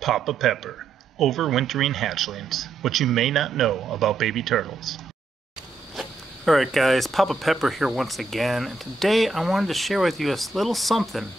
Papa Pepper, Overwintering Hatchlings, what you may not know about baby turtles. Alright guys, Papa Pepper here once again, and today I wanted to share with you a little something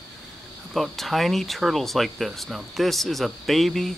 about tiny turtles like this. Now this is a baby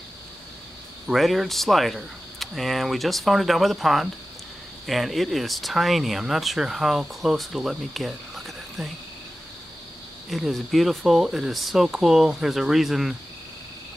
red-eared slider, and we just found it down by the pond, and it is tiny. I'm not sure how close it'll let me get. Look at that thing. It is beautiful, it is so cool. There's a reason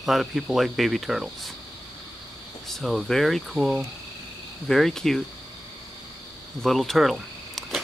a lot of people like baby turtles. So very cool, very cute little turtle.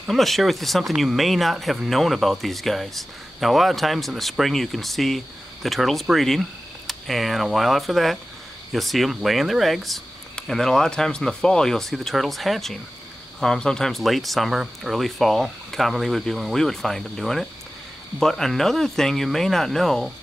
I'm going to share with you something you may not have known about these guys. Now a lot of times in the spring you can see the turtles breeding and a while after that you'll see them laying their eggs and then a lot of times in the fall you'll see the turtles hatching. Um, sometimes late summer, early fall commonly would be when we would find them doing it. But another thing you may not know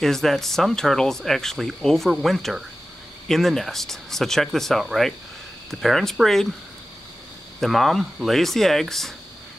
is that some turtles actually overwinter in the nest. So check this out, right? The parents breed, the mom lays the eggs,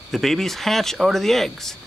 the babies hatch out of the eggs,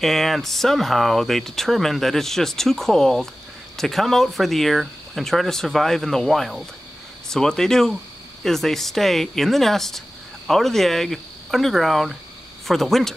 and somehow they determine that it's just too cold to come out for the year and try to survive in the wild. So what they do is they stay in the nest, out of the egg, underground, for the winter.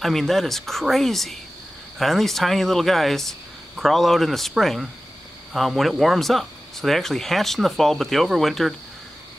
I mean, that is crazy. And these tiny little guys crawl out in the spring um, when it warms up. So they actually hatched in the fall, but they overwintered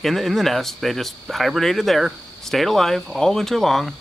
in the, in the nest. They just hibernated there, stayed alive all winter long,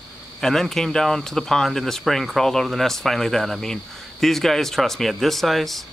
and then came down to the pond in the spring, crawled out of the nest finally then. I mean, these guys, trust me, at this size,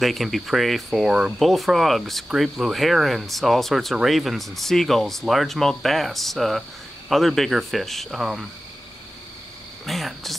they can be prey for bullfrogs, great blue herons, all sorts of ravens and seagulls, largemouth bass, uh, other bigger fish. Um,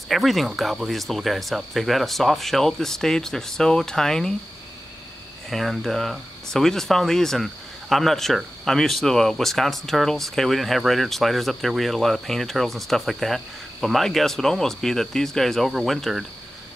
everything will gobble these little guys up. They've got a soft shell at this stage. They're so tiny. And uh, so we just found these, and I'm not sure. I'm used to the uh, Wisconsin turtles. Okay, we didn't have red-eared sliders up there. We had a lot of painted turtles and stuff like that. But my guess would almost be that these guys overwintered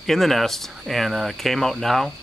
in the nest and uh, came out now.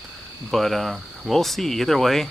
But uh, we'll see. Either way,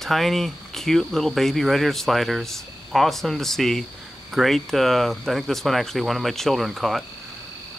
tiny, cute little baby red-eared sliders. Awesome to see. Great. Uh, I think this one actually one of my children caught.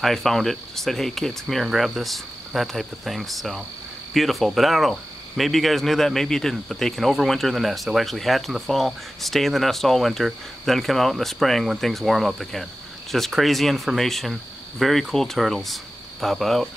I found it, just said, hey kids, come here and grab this, that type of thing. So beautiful, but I don't know. Maybe you guys knew that, maybe you didn't, but they can overwinter in the nest. They'll actually hatch in the fall, stay in the nest all winter, then come out in the spring when things warm up again. Just crazy information, very cool turtles. Papa out.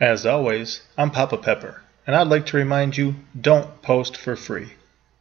As always, I'm Papa Pepper, and I'd like to remind you don't post for free.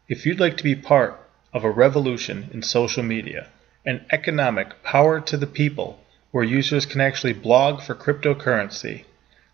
If you'd like to be part of a revolution in social media, an economic power to the people, where users can actually blog for cryptocurrency,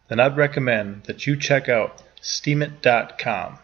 then I'd recommend that you check out steemit.com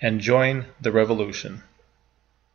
and join the revolution.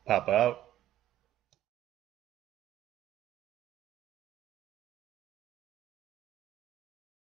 Pop out.